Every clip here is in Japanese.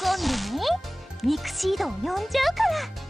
今度ねミクシードを呼んじゃうから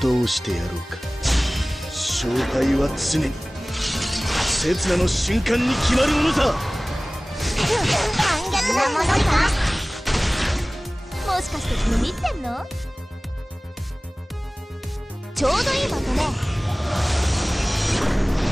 どうしてやろうか。勝敗は常に。刹那の瞬間に決まるものさ。なものかもしかしてビビってんの？ちょうどいいまとめ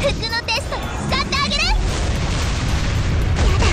服のテストに使ってあげる。やだ。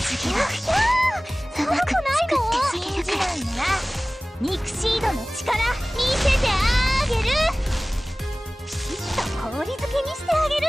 次はそんなことないの信じないならミクシードの力見せてあげるきっと氷漬けにしてあげる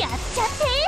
やっちゃって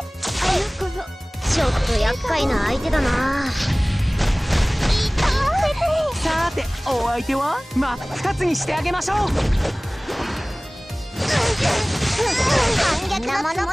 ちょっと厄介な相手だな。さてお相手は真っ二つにしてあげましょう。反逆なものか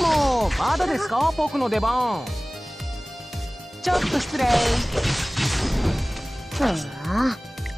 もうまだですか僕の出番。ちょっと失礼。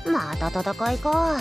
うんまた戦いか。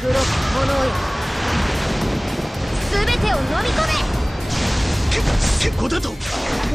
黒き炎よ全てを飲み込め。てこだと。こ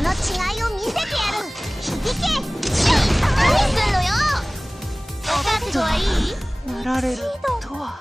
の違いを見せてやる。響け。何すんのよ。お覚悟はいい。なられるとは。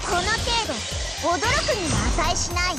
この程度驚くには値しない。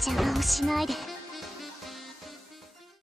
邪魔をしないで